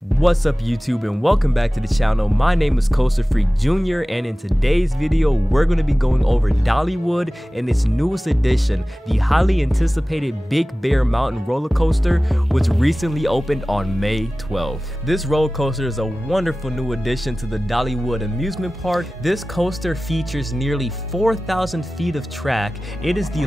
What's up YouTube and welcome back to the channel. My name is Coaster Freak Jr. and in today's video we're going to be going over Dollywood and its newest addition, the highly anticipated Big Bear Mountain roller coaster which recently opened on May 12. This roller coaster is a wonderful new addition to the Dollywood amusement park. This coaster features nearly 4,000 feet of track. It is the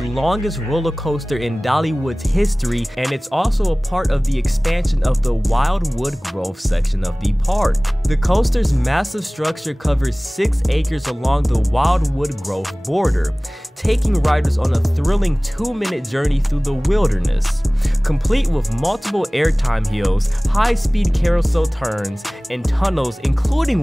longest roller coaster in Dollywood's history and it's also a part of the expansion of the Wildwood Grove grove section of the park. The coaster's massive structure covers 6 acres along the Wildwood Grove border, taking riders on a thrilling 2-minute journey through the wilderness. Complete with multiple airtime hills, high-speed carousel turns, and tunnels including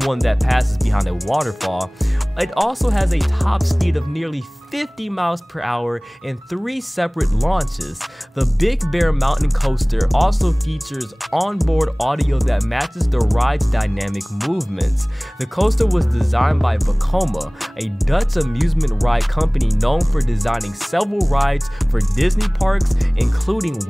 one that passes behind a waterfall, it also has a top speed of nearly 50 miles per hour in three separate launches. The Big Bear Mountain Coaster also features onboard audio that matches the ride's dynamic movements. The coaster was designed by Vekoma, a Dutch amusement ride company known for designing several rides for Disney parks, including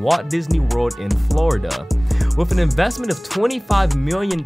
Walt Disney World in Florida. With an investment of $25 million,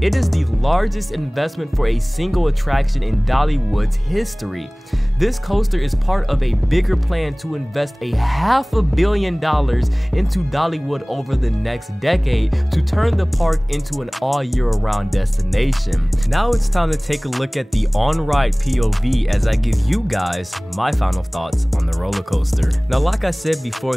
it is the largest investment for a single attraction in Dollywood's history. This coaster is part of a bigger plan to invest a half a billion dollars into Dollywood over the next decade to turn the park into an all year round destination. Now it's time to take a look at the on-ride POV as I give you guys my final thoughts on the roller coaster. Now like I said before,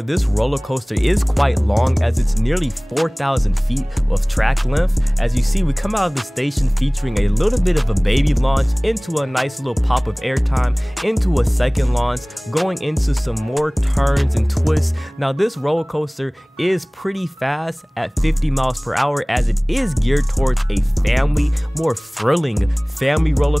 this roller coaster is quite long as it's nearly 4,000 feet of track length. As you see, we come out of the station featuring a little bit of a baby launch into a nice little pop of airtime into a second launch, going into some more turns and twists. Now this roller coaster is pretty fast at 50 miles per hour as it is geared towards a family, more thrilling family roller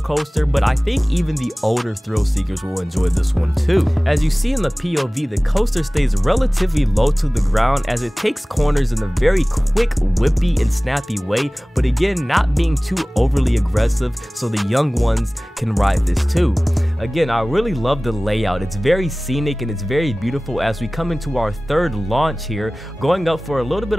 coaster, but I think even the older thrill seekers will enjoy this one too. As you see in the POV, the coaster stays relatively low to the ground as it takes corners in a very quick, whippy, and snappy way, but again, not being too overly aggressive so the young ones can ride this too. Again, I really love the layout. It's very scenic and it's very beautiful as we come into our third launch here, going up for a little bit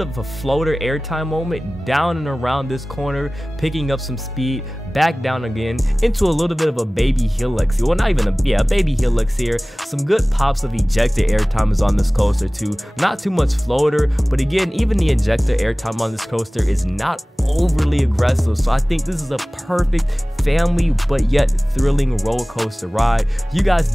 of a floater airtime moment down and around this corner, picking up some speed, back down again into a little bit of a baby helix. Well, not even a, yeah, a baby helix here. Some good pops of ejector airtime is on this coaster too. Not too much floater, but again, even the ejector airtime on this coaster is not overly aggressive. So I think this is a perfect family but yet thrilling roller coaster ride. You guys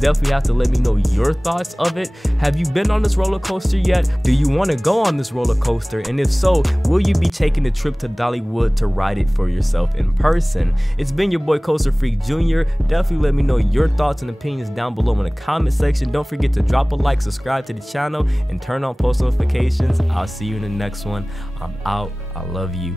definitely have to let me know your thoughts of it. Have you been on this roller coaster yet? Do you want to go on this roller coaster? And if so, will you be taking a trip to Dollywood to ride it for yourself in person? It's been your boy Coaster Freak Jr. Definitely let me know your thoughts and opinions down below in the comment section. Don't forget to drop a like, subscribe to the channel, and turn on post notifications. I'll see you in the next one. I'm out. I love you.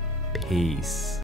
Peace.